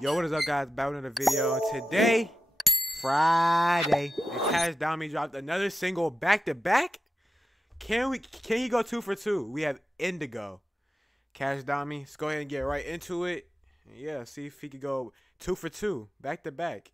Yo, what is up, guys? Back with another video. Today, Friday, Kashdami dropped another single back to back. Can we? Can he go two for two? We have Indigo. Kashdami, let's go ahead and get right into it. Yeah, see if he could go two for two, back to back.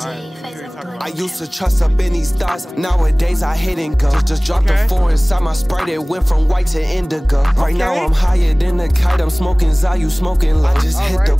I used to trust up in these thoughts. Nowadays I hit and go. Just, just dropped Okay. a four inside my sprite. It went from white to indigo. Right now I'm higher than a kite. I'm smoking Zayu, smoking low. I just hit the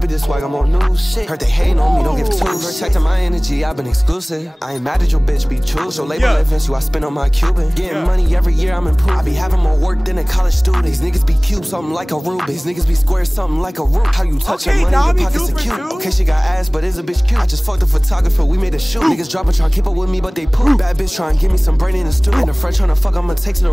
copy this swag. I'm on new shit. Heard they hating on me. Don't give two. Protecting my energy. I've been exclusive. I ain't mad at your bitch. Be true. So label Yeah. events you I spend on my Cuban. Getting Yeah. money every year. I'm improving. I be having more work than a college student. These niggas be cute. Something like a Rubik. These niggas be square. Something like a root. How you touch Okay, your money? Your pockets are cute. Okay, she got ass, but is a bitch cute. I just fucked a photographer, we made a shoot. Niggas dropping, trying to keep up with me, but they poop. Bad bitch trying to give me some brain in the stew. And the friend trying to fuck, I'ma take to the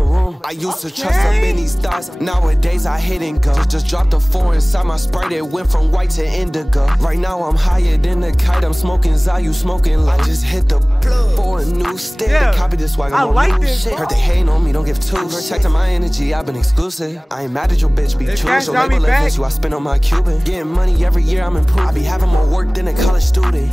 room. I used to trust up in these thoughts. Nowadays I hit and go. Just, just dropped a four inside my sprite. It went from white to indigo. Right now I'm higher than a kite. I'm smoking Zayu, smoking low. I just hit the plug for a new stick. Yeah. Copy this swag, I I'm on like this, shit. Heard they hating on me, don't give two. Protecting my energy, I've been exclusive. I ain't mad at your bitch, be This true. Cash So Dami label back. events you I spend on my Cuban. Getting money every year, I'm improving. I be having more work than a college student.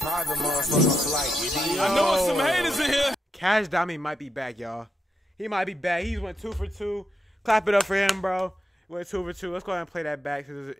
Private motherfucker flight. I know it's some haters in here. Kashdami might be back, y'all. He might be back. He's went two for two. Clap it up for him, bro. Went two for two. Let's go ahead and play that back because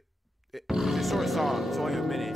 it's, a- short song. It's only a minute.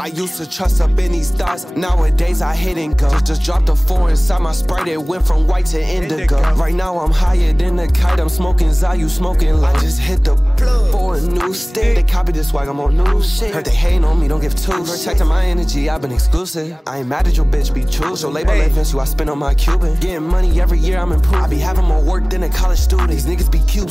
I used to trust up in these thoughts. Nowadays I hit and go. Just, just dropped a four inside my sprite. It went from white to indigo. Indigo. Right now I'm higher than a kite. I'm smoking Zayu, smoking low. I just hit the plug for a new stick. They copy this swag. I'm on new shit. Heard they hating on me. Don't give two. Protecting my energy. I've been exclusive. I ain't mad at your bitch. Be true. So label Hey. events you I spend on my Cuban. Getting money every year. I'm improving. I be having more work than a college student. These niggas be cute.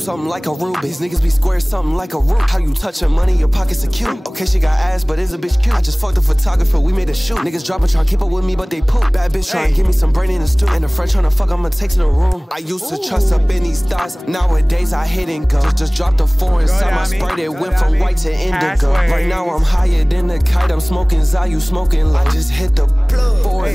Something like a Rubik. These niggas be square. Something like a root. How you touching money? Your pockets are cute. Okay, she got ass, but is a bitch cute. I just fucked a photographer. We made a shoot. Niggas dropping, trying to keep up with me, but they poop. Bad bitch trying Hey. to give me some brain in the stew. And the friend trying to fuck, I'ma take to the room. I used to trust up in these thoughts. Nowadays I hit and go. Just, just dropped a four inside my Dami. sprite. It went from white to indigo. Passways. Right now I'm higher than a kite. I'm smoking Zayu, smoking low. I just hit the plug for a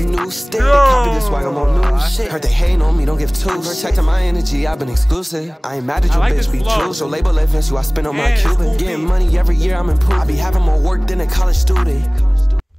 new stick. They copy this swag. I'm on new shit. Heard they hating on me, don't give two. Protecting my energy. I've been exclusive. I ain't mad at I your like bitch. this Be flow. true. So label events you I spend on my Yeah, it's Cuban. Getting beat. money every year. I'm improving. I be having more work than a college student.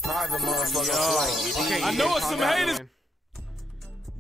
Okay, I know it's some down, haters. man.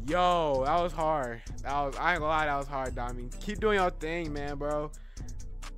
Yo, that was hard. That was I ain't gonna lie, that was hard, Dami. Keep doing your thing, man, bro.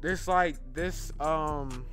This like this um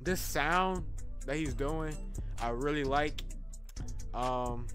this sound that he's doing, I really like. Um,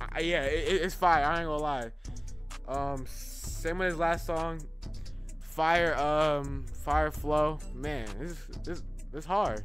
I, yeah, it, it- it's fire. I ain't gonna lie. Um, same with his last song, Fire. Um, Fire Flow. Man, this this this hard.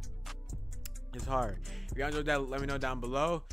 It's hard. If y'all enjoyed that, let me know down below.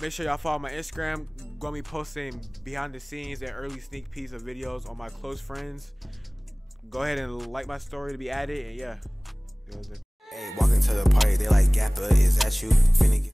Make sure y'all follow my Instagram. Gonna be posting behind the scenes and early sneak peeks of videos on my close friends. Go ahead and like my story to be added, and yeah. Hey, walking to the party, they like Gappa, is that you? Finna